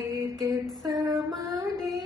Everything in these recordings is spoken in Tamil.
கெத்சமனே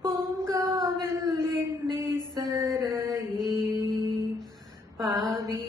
பூங்காவில் என்னை சரையே. பாவி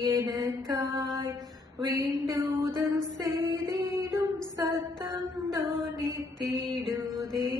எனக்காய் வேண்டுதல் செய்திடும் சத்தம் தோணி தீடுதே.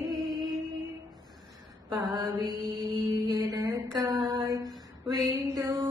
பாவி எனக்காய் வேண்டுதல்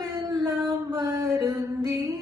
தேகமெல்லாம் வருந்தி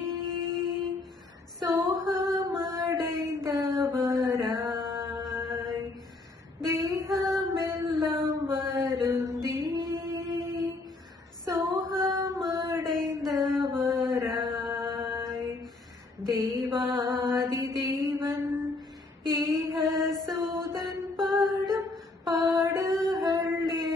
சோகமடைந்தவராய். தேகமெல்லாம் வருந்தி சோகமடைந்தவராய். தேவாதி தேவன் ஏ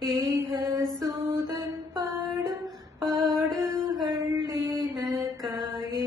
ஏக சூதன் பாடும் பாடுகள் எனக்காயே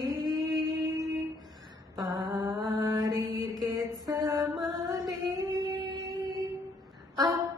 பாரீர் கெத்சமனே அப்பாயி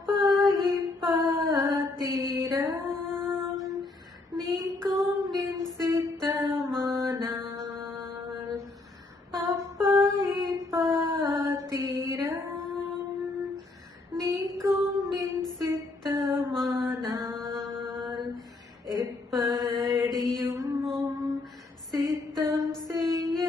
படியும் சித்தம் செய்ய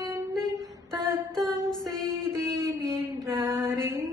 என்னை தத்தம் செய்தேன் என்றாரே.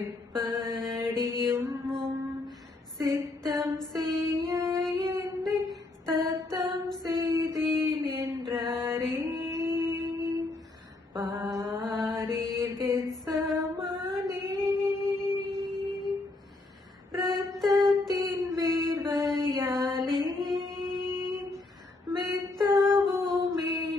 எப்படியும்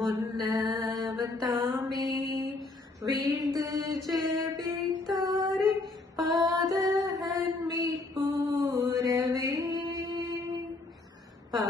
முன்னவன் தாமே. வீழ்ந்து ஜெபித்தாரே பாதகன் மீட்புறவே பா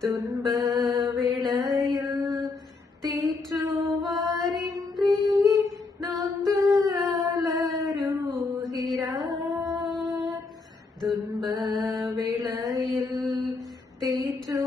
துன்ப விளையில் தீற்றுவாரின்றி நொந்து அலருகிறார். துன்ப விளையில் தீற்றுவாரின்றி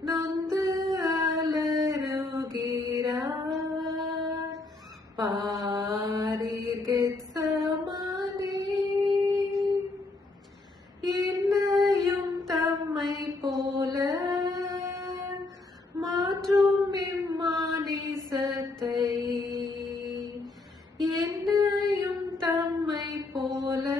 நொந்து அலருகிறார். பா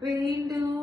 பாவி எனக்காய் வேண்டுதல்